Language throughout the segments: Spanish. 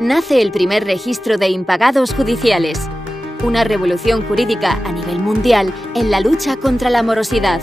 nace el primer registro de impagados judiciales, una revolución jurídica a nivel mundial en la lucha contra la morosidad.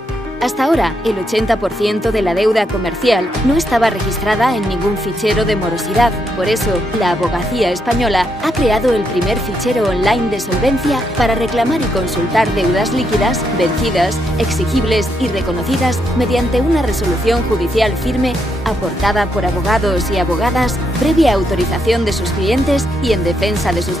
Hasta ahora, el 80% de la deuda comercial no estaba registrada en ningún fichero de morosidad. Por eso, la abogacía española ha creado el primer fichero online de solvencia para reclamar y consultar deudas líquidas, vencidas, exigibles y reconocidas mediante una resolución judicial firme aportada por abogados y abogadas previa autorización de sus clientes y en defensa de sus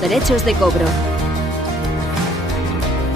derechos de cobro.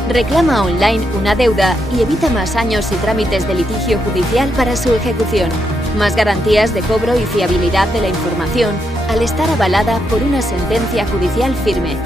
Reclama online una deuda y evita más años y trámites de litigio judicial para su ejecución. Más garantías de cobro y fiabilidad de la información al estar avalada por una sentencia judicial firme.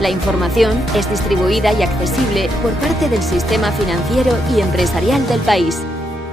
La información es distribuida y accesible por parte del sistema financiero y empresarial del país.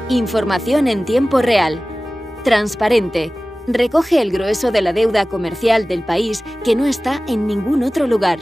Información en tiempo real. Transparente. Recoge el grueso de la deuda comercial del país que no está en ningún otro lugar.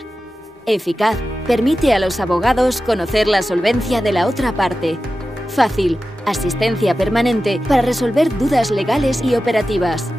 Eficaz. Permite a los abogados conocer la solvencia de la otra parte. Fácil. Asistencia permanente para resolver dudas legales y operativas.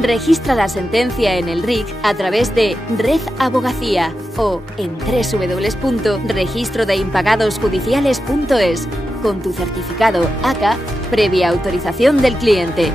Registra la sentencia en el RIC a través de Red Abogacía o en www.registrodeimpagadosjudiciales.es con tu certificado ACA previa autorización del cliente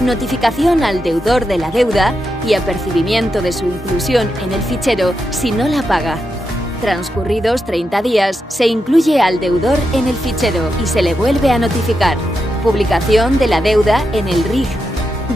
notificación al deudor de la deuda y apercibimiento de su inclusión en el fichero si no la paga. Transcurridos 30 días, se incluye al deudor en el fichero y se le vuelve a notificar. Publicación de la deuda en el RIG.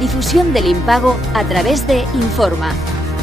Difusión del impago a través de Informa.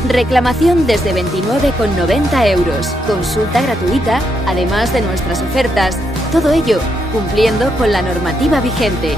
Reclamación desde 29,90 euros. Consulta gratuita, además de nuestras ofertas. Todo ello cumpliendo con la normativa vigente.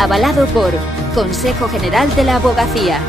Avalado por Consejo General de la Abogacía.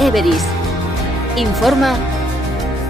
Everis. Informa.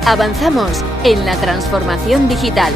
Avanzamos en la transformación digital.